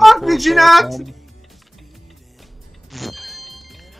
Hát, mit csinált?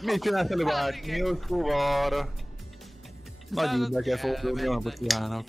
Mit csinált előbb át? Nyílt kuvar. Nagy ízbe kell fordulni, jó napot kívánok.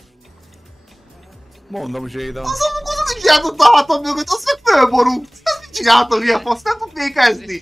Mondom, Zsédan. Az a az mit csináltott a hátam mögött, az meg fölborult. Ez mit csináltok ilyen fasz, nem tud is.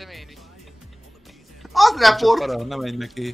Az report. nem menj neki.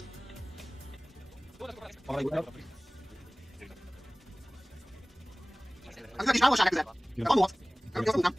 Ez nem is álmosság közel. Nem volt. Nem tudtam.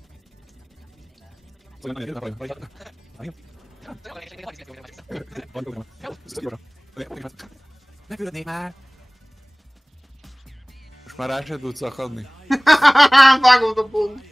Ne fürödnék már! Most már rá se tudsz akadni. Vágott a pont.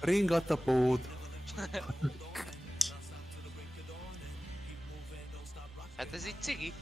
Ringadt a pót. Hát ez így cigi.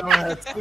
Arra mehetsz.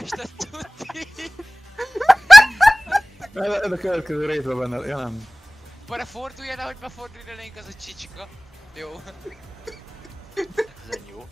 Most ezt tudti. Ez a következő részben benne, ja nem. Bara fordulj el, hogy beforduljanénk az a csicsika. Jó. Ezen jó.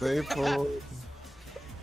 Szép volt.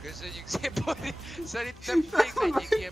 Köszönjük szépen, Bori. Szerintem még menjünk ilyen.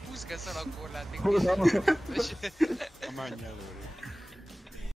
Ha menj előre.